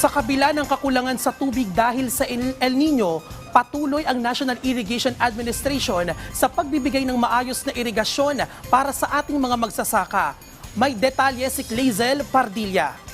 Sa kabila ng kakulangan sa tubig dahil sa El Nino, patuloy ang National Irrigation Administration sa pagbibigay ng maayos na irigasyon para sa ating mga magsasaka. May detalye si Clazel Pardilla.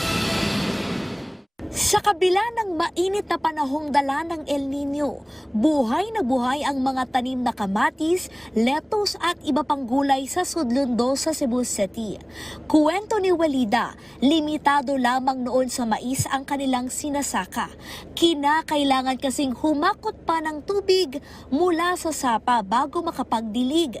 Sa kabila ng mainit na panahong dala ng El Nino, buhay na buhay ang mga tanim na kamatis, lettuce at iba pang gulay sa Sudlundo sa Cebu City. Kuwento ni Walida, limitado lamang noon sa mais ang kanilang sinasaka. Kinakailangan kasing humakot pa ng tubig mula sa sapa bago makapagdilig.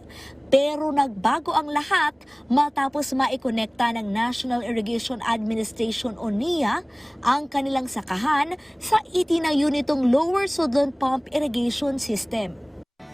Pero nagbago ang lahat matapos maikonekta ng National Irrigation Administration o NIA ang kanilang sakahan sa itinayo nitong Lower Sudlon Pump Irrigation System.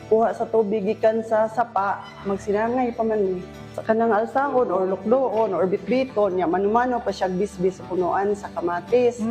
kuha sa tubig gikan sa sapa magsinangay pa man sa kanang alsahon or lukdoon or bitbiton nya manumano pa siya bisbis punuan sa kamatis.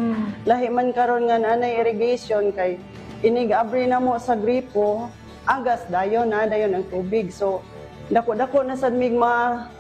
Lahi man karon nga nanay irrigation kay inig abri na mo sa gripo agas dayon na dayon ang tubig. So dako-dako na sad mig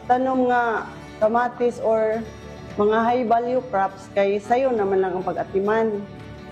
tanom nga kamatis or mga high value crops kay sayo naman lang ang pag-atiman.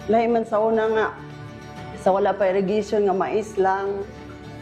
Lahi man sa una nga sa wala pa irrigation nga mais lang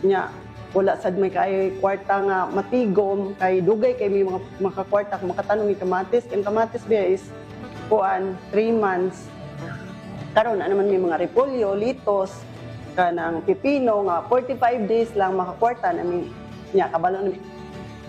nya wala sad may kay kwarta nga matigom kay dugay kay may mga makakwarta kung makatanong ni kamatis. Ang kamatis biya is kuan 3 months. Karon na naman may mga repolyo litos kanang pipino nga 45 days lang makakwarta na mi nya kabalo na mi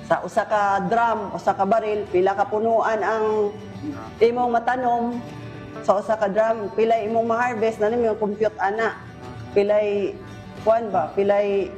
sa usa ka drum usa ka baril pila ka punuan ang imong matanom. Sa usa ka drum pilay imong ma-harvest na nimo compute ana. Pilay kuan ba pilay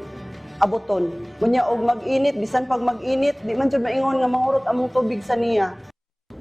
abuton. Kunya og mag-init bisan pag mag-init di man jud maingon nga mangurot among tubig sa niya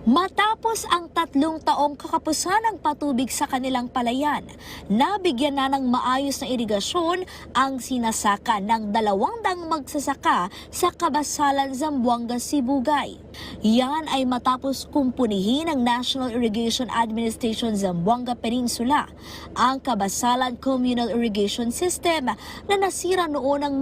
Matapos ang tatlong taong kakapusan ng patubig sa kanilang palayan, nabigyan na ng maayos na irigasyon ang sinasaka ng dalawang dang magsasaka sa Kabasalan, Zamboanga, Sibugay. Yan ay matapos kumpunihin ng National Irrigation Administration Zamboanga Peninsula ang Kabasalan Communal Irrigation System na nasira noon ng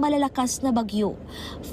malalakas na bagyo.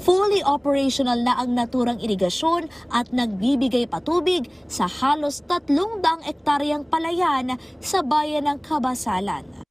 Fully operational na ang naturang irigasyon at nagbibigay patubig sa halos tatlong daang ektaryang palayan sa bayan ng Kabasalan.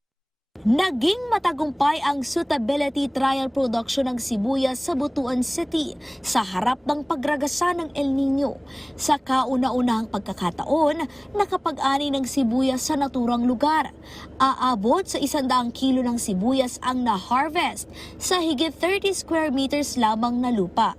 Naging matagumpay ang suitability trial production ng sibuyas sa Butuan City sa harap ng pagragasa ng El Nino. Sa kauna-unahang pagkakataon, nakapag-ani ng sibuyas sa naturang lugar. Aabot sa 100 kilo ng sibuyas ang na-harvest sa higit 30 square meters lamang na lupa.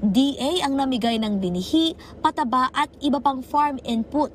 DA ang namigay ng binihi, pataba at iba pang farm input.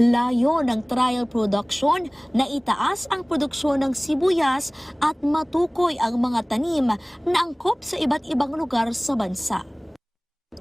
Layo ng trial production na itaas ang produksyon ng sibuyas at matukoy ang mga tanim na angkop sa iba't ibang lugar sa bansa.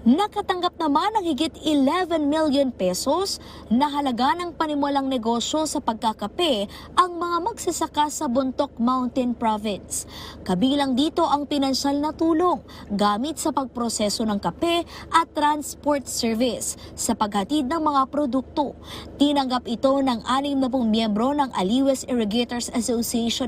Nakatanggap naman ng higit 11 million pesos na halaga ng panimulang negosyo sa pagkakape ang mga magsasaka sa Buntok Mountain Province. Kabilang dito ang pinansyal na tulong gamit sa pagproseso ng kape at transport service sa paghatid ng mga produkto. Tinanggap ito ng 60 miyembro ng Aliwes Irrigators Association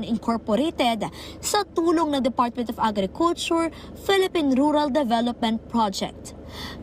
Incorporated sa tulong ng Department of Agriculture Philippine Rural Development Project.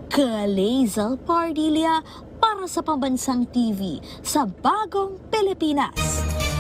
Kalezal Pardilia para sa Pambansang TV sa Bagong Pilipinas.